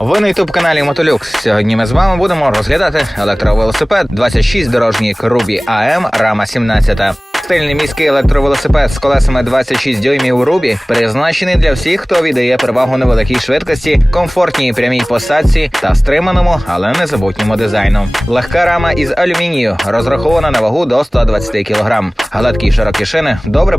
Ви на ютуб каналі Мотолюкс. Сьогодні ми з вами будемо розглядати електровелосипед 26 дорожній Рубі АМ Рама 17. Стильний міський електровелосипед з колесами 26 дюймів Рубі призначений для всіх, хто віддає перевагу невеликій швидкості, комфортній прямій посадці та стриманому, але незабутньому дизайну. Легка рама із алюмінію розрахована на вагу до 120 кг. Гладкі широкі шини добре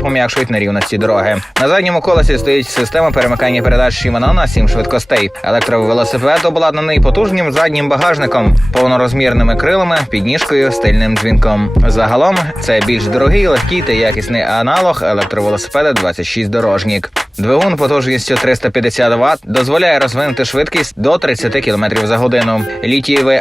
пом'якшують нерівності дороги. На задньому колесі стоїть система перемикання передач Shimano на 7 швидкостей. Електровелосипед обладнаний потужним заднім багажником, повнорозмірними крилами, підніжкою, стильним дзвінком. Загалом це більш дорогий, легкий та якісний аналог електровелосипеда 26 дорожнік. Двигун потужністю 350 Вт дозволяє розвинути швидкість до 30 км за годину. Літієвий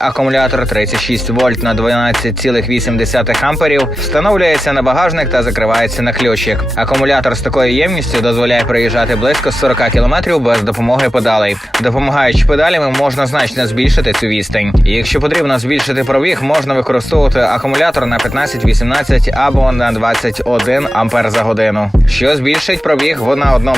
акумулятор 36 вольт на 12,8 амперів встановлюється на багажник та закривається на ключик. Акумулятор з такою ємністю дозволяє проїжджати близько 40 км без допомоги педалей. Допомагаючи педалями, можна значно збільшити цю відстань. Якщо потрібно збільшити пробіг, можна використовувати акумулятор на 15, 18 або на 21 ампер за годину, що збільшить пробіг в на одному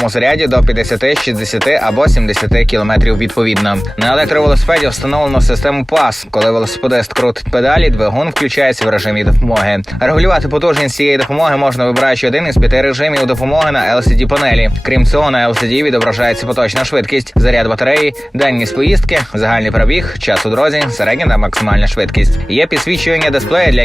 заряді до 50, 60 або 70 км відповідно. На електровелосипеді встановлено систему PAS. Коли велосипедист крутить педалі, двигун включається в режимі допомоги. Регулювати потужність цієї допомоги можна вибираючи один із п'яти режимів допомоги на LCD панелі. Крім цього, на LCD відображається поточна швидкість, заряд батареї, дальність поїздки, загальний пробіг, час у дорозі, середня та максимальна швидкість. Є підсвічування дисплея для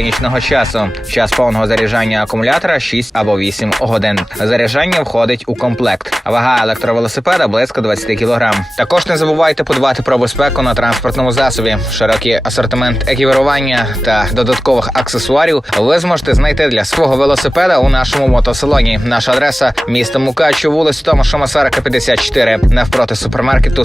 нічного часу. Час повного заряджання акумулятора 6 або 8 годин. Заряджання входить у комплект. Вага електровелосипеда близько 20 кг. Також не забувайте подбати про безпеку на транспортному засобі. Широкий асортимент екіпірування та додаткових аксесуарів ви зможете знайти для свого велосипеда у нашому мотосалоні. Наша адреса місто Мукачу, вулиця Томаша Масарика, 54, навпроти супермаркету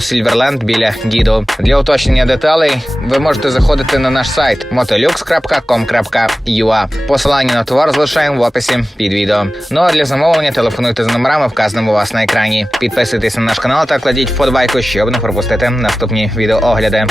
Сільверленд біля Діду. Для уточнення деталей ви можете заходити на наш сайт motolux.com.ua. Посилання на товар залишаємо в описі під відео. Ну а для замовлення телефонуйте за номерами, вказаними у вас на екрані. Підписуйтесь на наш канал та кладіть вподобайку, щоб не пропустити наступні відеоогляди.